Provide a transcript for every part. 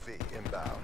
UAV inbound.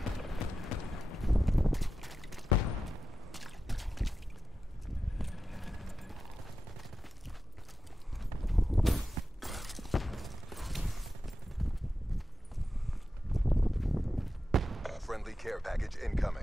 Friendly care package incoming.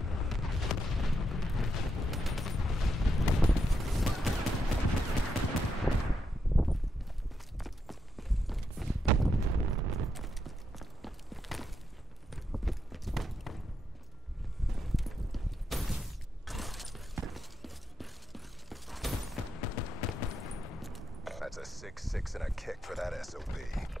6-6 and a kick for that SOB.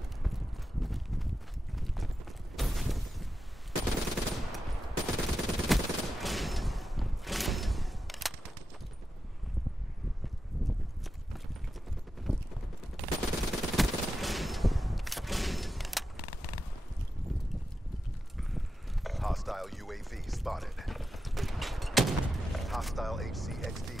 Hostile HCXD in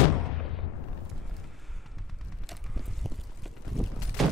AO.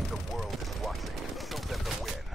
The world is watching. Show them the win.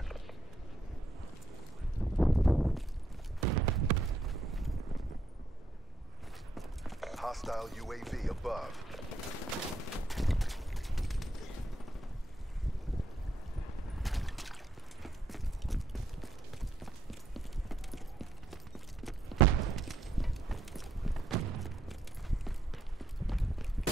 Hostile UAV above.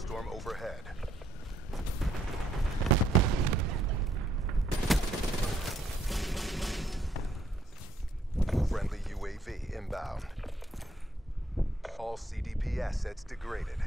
Hostile Hellstorm overhead. Friendly UAV inbound. All CDP assets degraded.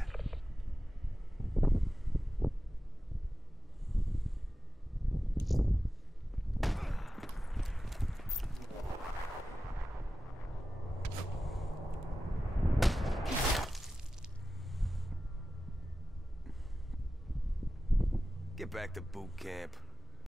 Get back to boot camp.